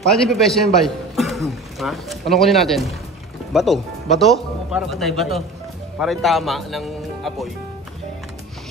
Paano di pepeso yun, bay? Ha? Anong kunin natin? Bato. Bato? Para Patay ba to? Para yung tama ng apoy.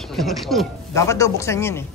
Dapat daw buksan yun eh.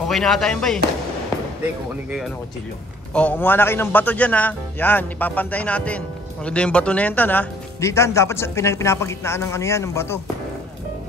Okay na ata yun, bay. Hindi, kukunin kayo ano, kutsilyo. O, kumuha na kayo ng bato dyan ha. Yan, ipapantay natin. Maganda yung bato na yan, tan ha. Di tan, dapat sa, pinag, pinapagitnaan ng ano yan, ng bato.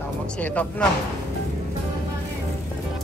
Ako mag-set up na.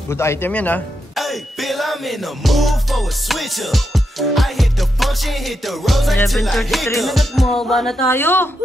Good item yan ha. Hey, Bill, I'm in the mood for a switch up. I hit the function, hit the rose until I 11.33 hiccup. minutes mo. Ba na tayo?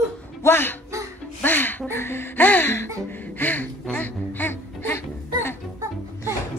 Wah! Ba!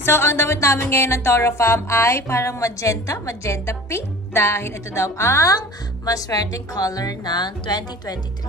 So, ang damit namin ngayon ng Toro Farm ay parang magenta, magenta pink. Dahil ito daw ang maswerteng color ng 2023.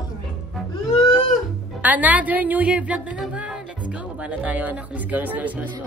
Another New Year vlog na naman. Let's go. Baba na tayo, anak. Let's go, let's go, let's go, let's go.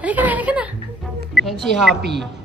Halika na, halika na. Yan si Happy.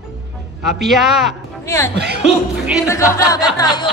Happy ya! Ano yan? Nagka-vlogger tayo.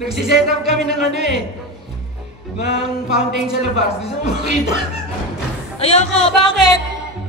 Nagsiset up kami ng ano eh. Ng fountain sa labas. Gusto mo makita? Ayoko, bakit?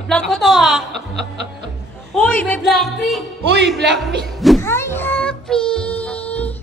Vlog ko to ha. Uy, may Blackpink. Uy, Black Me! Hi, Happy!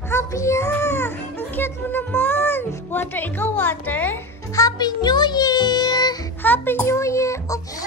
Happy ya! Cute mo naman! Water, ikaw water? Happy New Year! Happy New Year! Oops!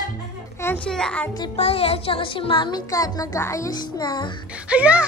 Ayan sila Ate Paya at saka si Mami Kat nag-aayos na. Hala!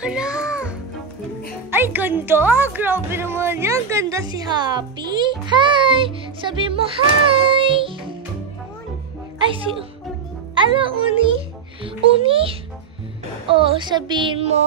Hala! Ay, ganda! Grabe naman yan! Ganda si Happy! Hi! Sabi mo hi! Ay, si... Ano, Uni? Uni? Oh, sabihin mo...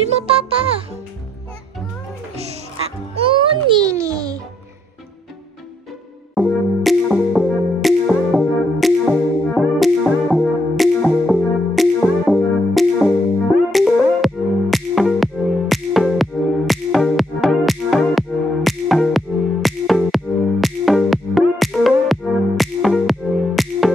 Sabihin mo, Papa. Ah, Uni.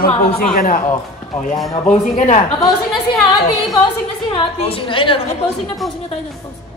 Mag-posing ka na. O, o yan. O, posing ka na. Ah, posing na si Happy, posing na si Happy. Posing na, ayun na. Ay, posing na, posing na tayo posing.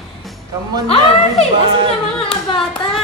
Come on Ay, asan na mga bata?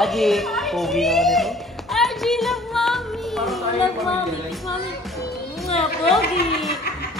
Aji, pogi naman ito. RG, love mommy. Love mommy. Kiss mommy. Nga, pogi.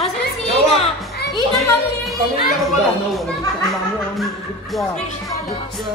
Asan na si Ina? Ina, come here, Ina.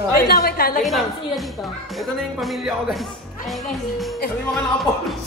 Wait lang, wait lang. Lagyan natin si Ina dito. Ito na yung pamilya ko, guys. Ay, guys. Yung mga nakapolos.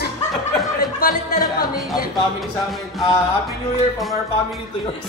Nagpalit na ng pamilya. Happy family sa amin. Ah, Happy New Year from our family to yours.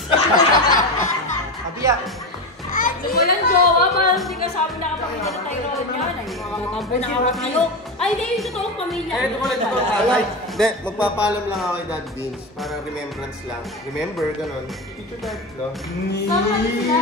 Happy ya! Nung walang jowa, parang hindi ka sa amin nakapakita na tayo yan. Ay, tatampo na ako tayo. Ay, hindi yung totoong pamilya. Eh, ito ko lang dito. Ay, hindi, magpapaalam lang ako kay Dad Vince para remembrance lang. Remember, ganun. Picture tayo, no? Na.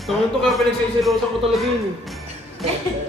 Ito to kaya pinagsisilosa ko talaga yun eh.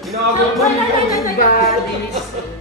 Ginagawa ko Wala, yun. wala, wala, wala. Dito, dito,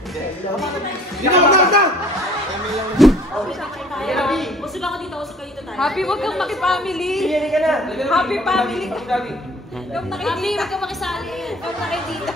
dito! Usog ako dito, usog ka dito tayo. Happy, wag kang makipamily. Sige ka na. Happy family. Huwag nakidili, wag kang makisali. Huwag nakidili.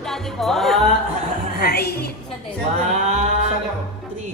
Dati po. Ay, isa. Sali ako. three.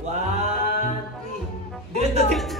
One, three. Dito, dito.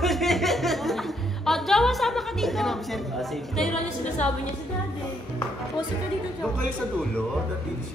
Oh, Jawa, sama ka dito. Ah, Si. Tyron yung sinasabi niya si Daddy. Usog ka dito, Doon Jawa. kayo sa dulo, Dad Vince.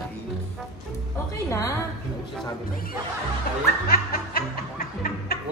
Okay na. Sasabi ko.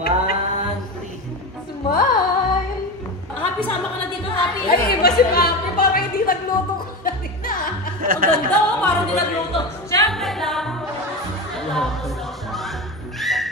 One, three. Smile! Happy, sama ka na dito, Happy. Ay, iba si Papi. Parang hindi nagluto ko kanina. Ang ganda, oh. Parang di nagluto. Siyempre, siya.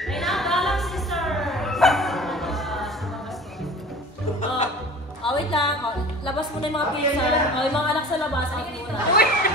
May nagalang, sister. Oh, oh, wait lang. Oh, labas mo na yung mga pinsan. Oh, yung mga anak sa labas. Halika dito. Original.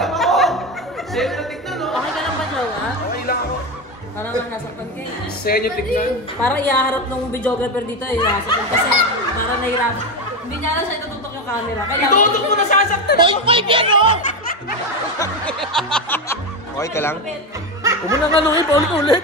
Lang ako! Sa'yo na tignan, no? Okay ka lang ba, Jowa? Okay lang ako. Parang nga nasaktan ka eh. Sa'yo nyo tignan. Parang iaharap ng videographer dito eh. Nasaktan kasi parang nahirap. Hindi niya alam siya itututok yung camera. Kailangan... Itutok mo na sasaktan! Okay ka lang? Huwag mo nang anuhin, paulit-ulit.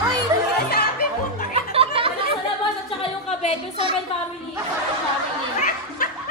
Ay, hindi ka sabi mo. Sa labas at saka yung kabet, yung servant family.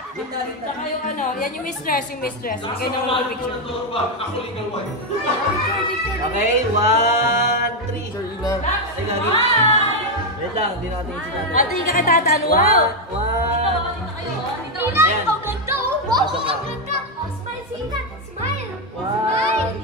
Tsaka yung ano, yan yung mistress, yung mistress. Hindi kayo naman picture. Ako legal one. Okay, one, three. Ay, gagi. Wait lang, hindi natin yung sinabi. Ate, yung kakatataan, wow! One, Dito, dito kayo, oh. Ayan. ang ganda oh! Wow, ang ganda! Oh, smile, Sina! Smile! one.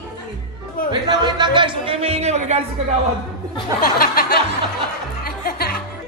Wait lang, wait lang guys. Huwag kayo maingay. Magagalit si Kagawad.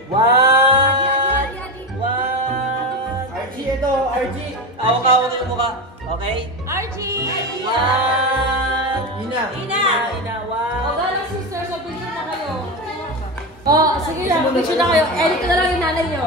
One, ito, RG. Awak-awak yung mukha. Okay? Archie! One. Ina. Ina! Ina, O, one. galang sister, so picture na kayo. Oh, sige lang, picture na kayo. Edit na lang yung nanay nyo.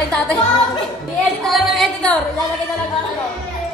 Yung tatay. I-edit na lang ng editor. Ilalagay na lang na kayo.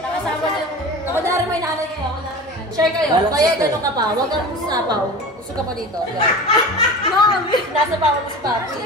Nakasama na yung... Ako na rin may nanay kayo. Ako na rin may nanay. Share kayo. Kaya ganun ka pa. Huwag kang sapaw. Gusto ka pa dito. Yan. Nasa pa mo si Papi.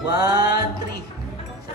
One, three.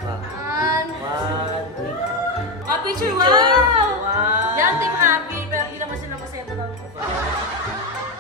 Pa. One. One, three. Ah, picture, wow! One. Yan, team happy. Pero hindi naman sila masaya doon.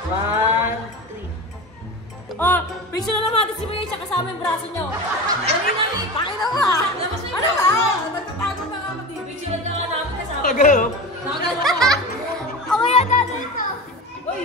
One, three. Oh, picture na naman natin si Kuya siya kasama yung braso niyo. Dali na eh. Pakita mo ah. Ano ba? Nagtatago na nga dito. Picture na nga namin kasama. Oh. Nakagano ko. Ako yan natin ito. Uy,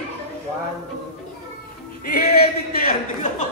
I-edit niya yan. Tignan mo.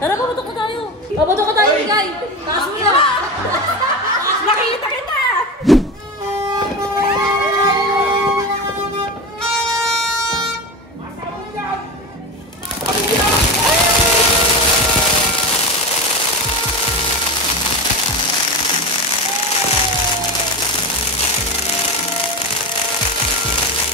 Tara pabatok ko tayo. Pabatok ko tayo, Kay. Taas mo na.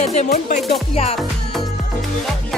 Dedemon by Doc Yapi. Doc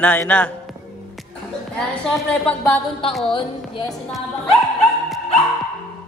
Yan na, yan na, yan na. Kaya syempre, pag bagong taon, yes, inaabangan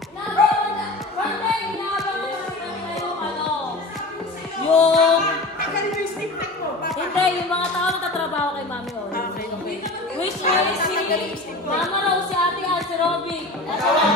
Inaabangan na. One day, inaabangan namin na yung ano, yung... Hindi, yung mga tao nagtatrabaho kay Mami Oli. Which is si Mama Rose, si Ate Al, si Robby. At sila,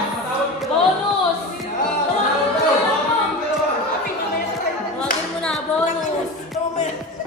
bonus! Tawagin mo na. Tawagin mo na, bonus.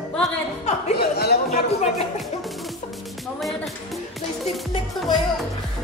Bakit? Kayo.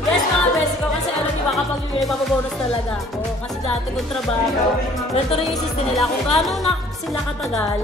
Yes, mga best ko. Kasi alam niyo ba, kapag yung ipapabonus talaga ako. Kasi dati kong trabaho, ganito rin yung system nila. Kung gaano na sila katagal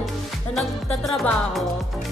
na nagtatrabaho,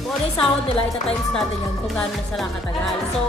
kung ano yung sahod nila, ita-times natin yun kung gaano na sila katagal. So,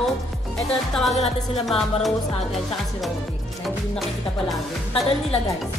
ito, tawagan natin sila Mama Rose, Ate, at saka si Robby. Na hindi yung nakikita palagi. Tagal nila, guys.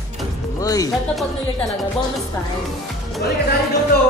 Uy. Ganito pag New Year talaga, bonus time.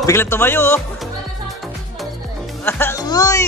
Biglang tumayo oh. Uy!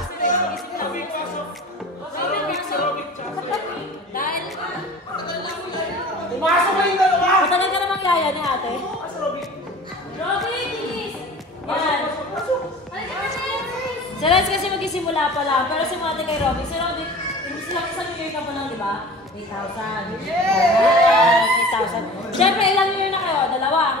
Kasi magsisimula pa lang, pero si Mate kay Robby, si Robby, hindi sila isang year ka pa lang, di ba? 8,000. Yeah! 8,000. Siyempre, ilang year na kayo? Dalawa.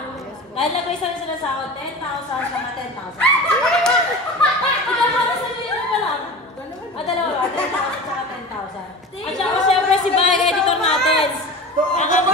Dahil nag-raise na sila sa sahod, 10,000 saka 10,000. Ikaw ba sa year na pa lang? Ah, dalawa ba? 10,000 saka 10,000. At saka siyempre si Bay, editor natin. Ang ano?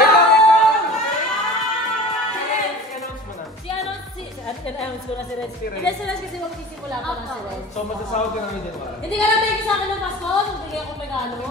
Si, si ano, announce ko na si Renz. Hindi si Renz kasi magsisimula pa lang si Renz. So, masasahod ka namin dyan. Mara. Hindi ka nabigay sa akin ng Pasko, magbigay ako regalo.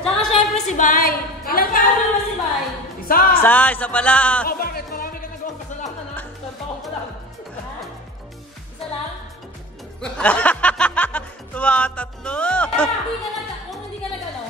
Tsaka syempre si Bay. Ilang taon na naman si Bay? Isa! Isa, isa pala. Oh, bakit? Marami ka nagawang kasalanan ha? Isang taon ka lang. Isa lang? Tumatatlo. Eh, hindi ka nag, kung hindi ka nag ano,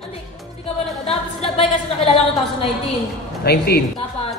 hindi, kung hindi ka ba nag, dapat si Bay kasi nakilala ko 2019. 19. Dapat,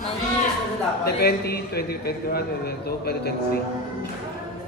19 years old. 20, 20, 21, 22, pwede 23.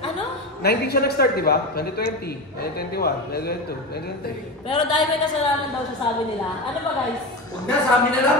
Ano? 19 siya nag-start, di ba? 2020, 2021, 2022, 2023. Pero dahil may kasalanan daw siya sabi nila. Ano ba guys? Huwag na, sa amin na lang.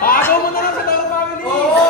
Pagaw mo na lang sa dalawang family! Oo!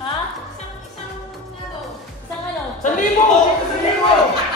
Ha? Isang, isang, ano? Isang ano? Sa libo! Sa libo!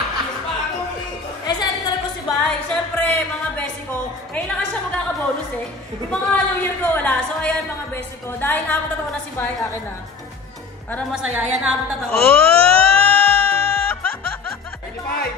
Bay. Siyempre, mga besi ko, ngayon na kasi siya magkaka-bonus eh. Yung mga new year ko wala. So, ayan mga besi ko. Dahil apat na taon na si Bay, akin na. Para masaya. Ayan, apat na taon. Oh! 35!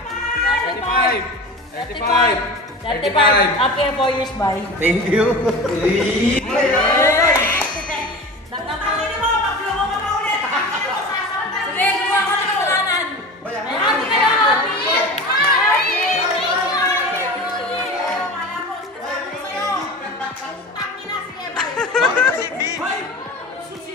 35. 35! 35! 35. Happy 4 years, bye. Thank you.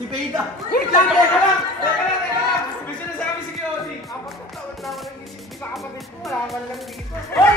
Si Peida. Wait lang, teka lang! Teka lang, teka lang! May sinasabi si Kiyosi. Apat na taon na ako nag-isip. Di ba kapatid mo? Wala man lang dito. Hoy!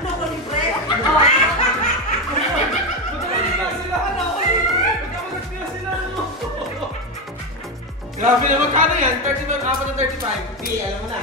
Ano ko ano? Ano? Grabe na, magkano yan? 31, apat na 35. Di, alam mo na.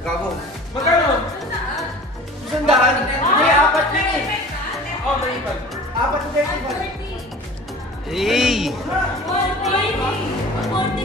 Gago. Magkano? Isang daan? Hindi, apat yun eh. Oh, 35. Apat na 35. Hey! 40? 40?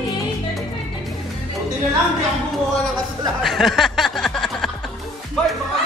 Hindi na lang, hindi ako gumawa ng kasalanan. Boy, baka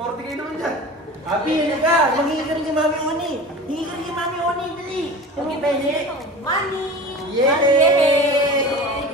40 kayo naman dyan. Happy, yun ka. Maghingi ka rin kay Mami Oni. Hingi ka rin kay Mami Oni, dali. Kami pwede. Money! Yay!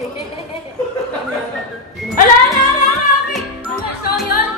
Hala, hala, hala, happy! Okay, so yun,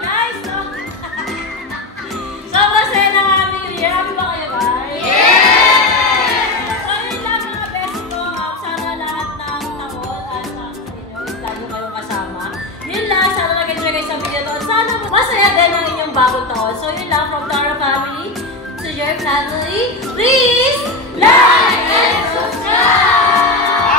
inyong bagong taon. So yun lang, from Tara Family to your family, please like and subscribe!